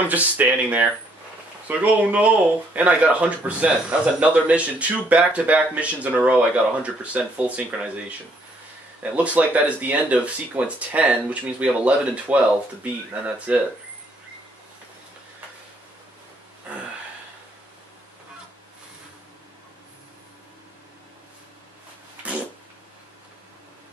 I'm just standing there. It's like, oh no. And I got 100%. That was another mission. Two back to back missions in a row, I got 100% full synchronization. And it looks like that is the end of sequence 10, which means we have 11 and 12 to beat, and that's it.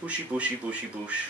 Bushy, bushy, bushy, bush.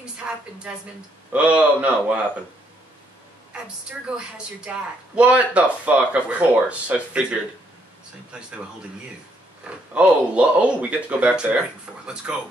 Something's happened, Desmond. Oh no, what happened? Abstergo has your dad. What the fuck? Of Where? course, I figured. Same place they were holding you. Oh, lo- oh, we get to go back What you there. waiting for? Let's go.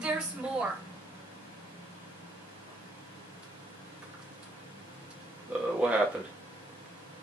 There's more. Uh, what happened?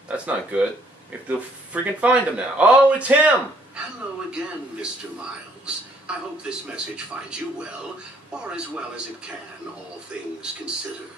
That's not good. If they'll freaking find him now. Oh, it's him! Hello again, Mr. Miles. I hope this message finds you well, or as well as it can, all things considered.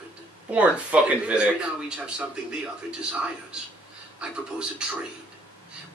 Born fucking appears We now each have something the other desires. I propose a trade.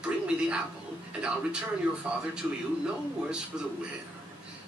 Bring me the apple, and I'll return your father to you no worse for the wear.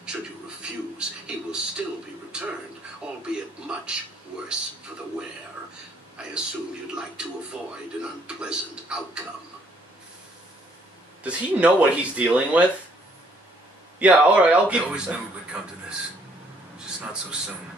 Should you refuse, he will still be returned, albeit much worse for the wear. I assume you'd like to avoid an unpleasant outcome. Does he know what he's dealing with? Yeah, alright, I'll give I always knew it would come to this. Just not so soon.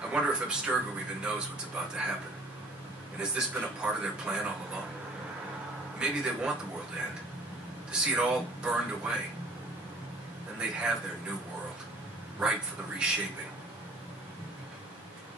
I wonder if Abstergo even knows what's about to happen. And has this been a part of their plan all along? Maybe they want the world to end. To see it all burned away. Then they'd have their new world. Right for the reshaping.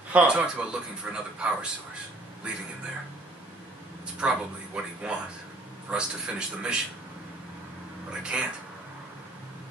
Huh. We talked about looking for another power source, leaving him there. It's probably what he'd want, for us to finish the mission. But I can't.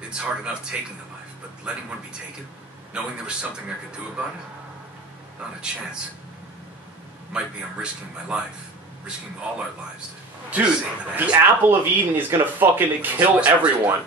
It's hard enough taking a life, but letting one be taken? Knowing there was something I could do about it? Not a chance. Might be I'm risking my life, risking all our lives. Dude, the apple of Eden is gonna fucking kill everyone.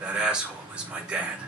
That asshole is my dad.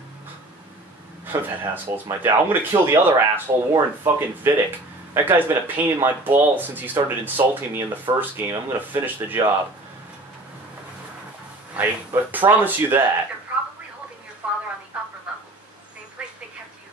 that asshole's my dad. I'm gonna kill the other asshole, Warren fucking Vidic. That guy's been a pain in my balls since he started insulting me in the first game. I'm gonna finish the job. I, I promise you that. They're probably holding your father on the upper level. Same place they kept you.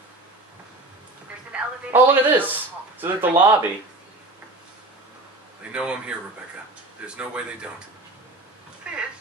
There's an elevator. Oh, look at in this. the hall. It's at the lobby. They know I'm here, Rebecca. There's no way they don't. This?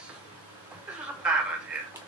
This was a ballad here.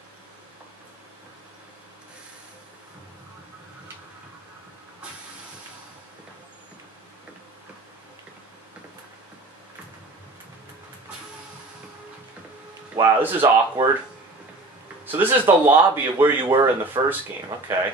Wow, this is awkward. So this is the lobby of where you were in the first game. Okay.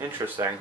Interesting.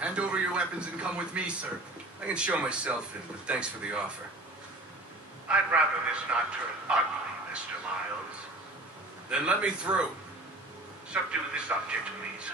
Hand over your weapons and come with me, sir. I can show myself in, but thanks for the offer. I'd rather this not turn ugly, Mr. Miles. Then let me through. Subdue this object, please.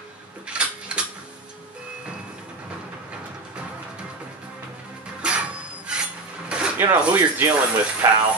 You don't know who you're dealing with, pal.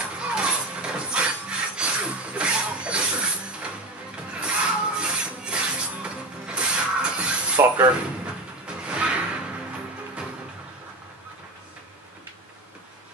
Fucker.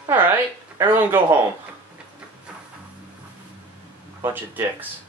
Alright, everyone go home. Bunch of dicks.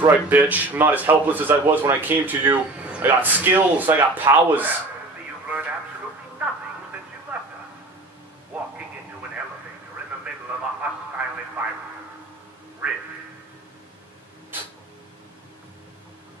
Right, bitch. I'm not as helpless as I was when I came to you. I got skills, I got powers. Well, you've learned absolutely nothing since you left us. Walking into an elevator in the middle of a hostile environment. Risk.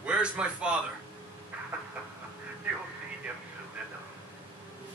Where's my father? You'll see him soon enough.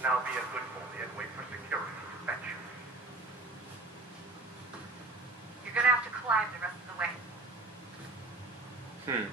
Now be a good boy and wait for security inspection. You're gonna have to climb the rest of the way. Hmm.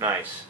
Nice.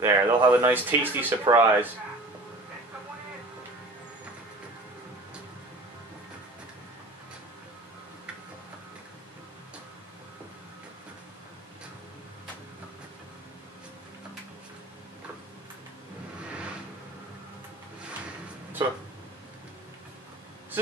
There, they'll have a nice tasty surprise.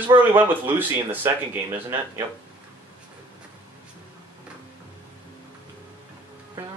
This is where we went with Lucy in the second game, isn't it? Yep.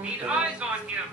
Need eyes on him.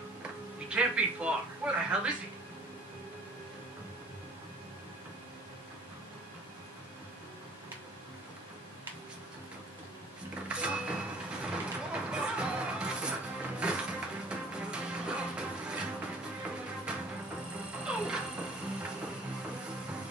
He can't be far. Where the hell is he?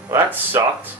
Well, that sucked.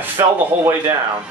I fell the whole way down.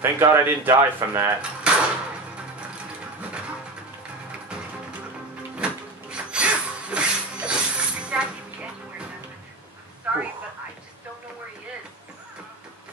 Thank God I didn't die from that.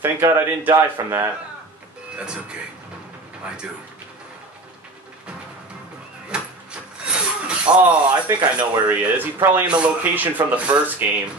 Thank God I didn't die from that. That's okay. I do. Oh, I think I know where he is. He's probably in the location from the first game.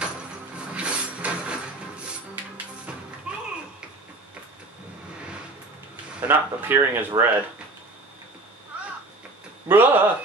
They're not appearing as red. Bruh.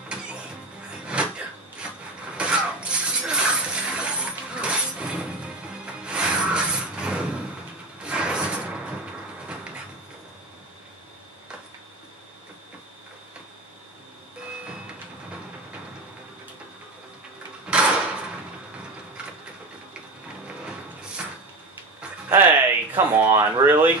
Come on, really?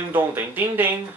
Ding dong ding ding ding.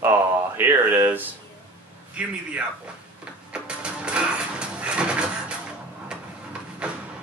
Oh, here it is. Give me the apple.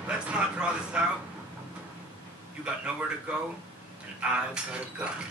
Let's not draw this out. You got nowhere to go, and I've got a gun.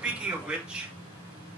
Speaking of which,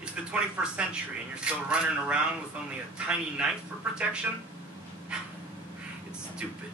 it's the 21st century, and you're still running around with only a tiny knife for protection? It's stupid.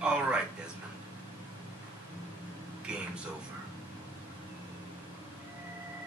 All right, Desmond. Game's over.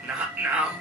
Not now.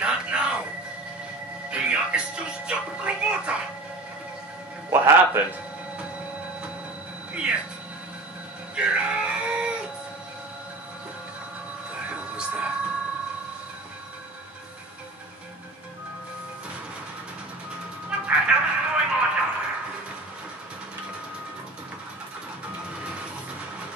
Not now. Ella es just robota. What happened? Yet. Get out! The hell was that?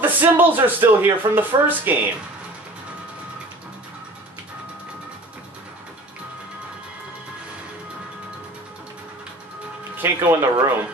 The symbols are still here from the first game. Can't go in the room.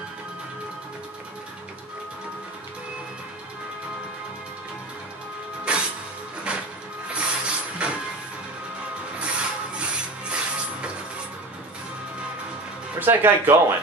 Where's that guy going?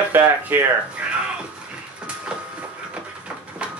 Get back here. Get out!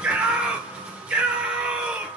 Get out! Get out!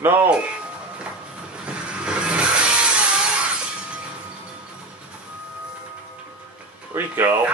No. Where'd he go?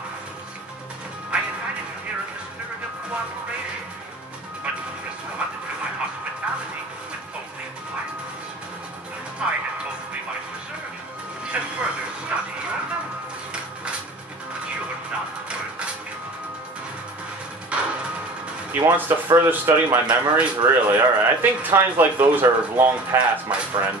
He wants to further study my memories? Really? Alright. I think times like those are long past, my friend.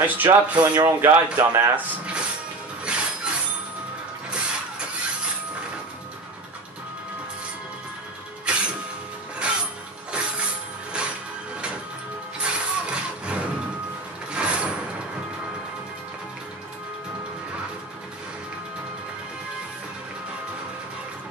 Nice job killing your own guy, dumbass.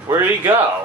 Where did he go?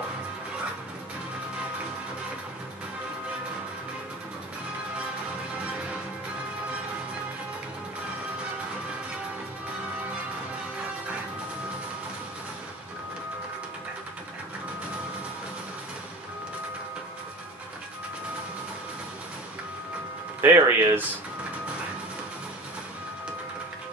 There he is.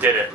Did it.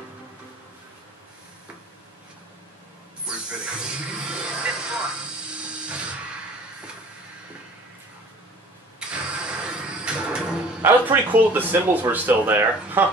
That was pretty cool that the symbols were still there. Huh.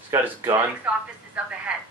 He's got his gun. Office is up ahead.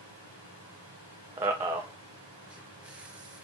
Uh oh.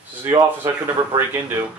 This is the office I could never break into.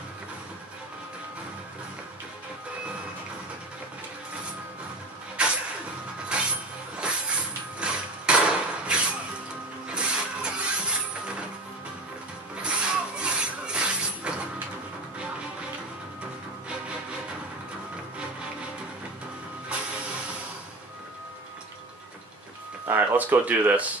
Let's go do this.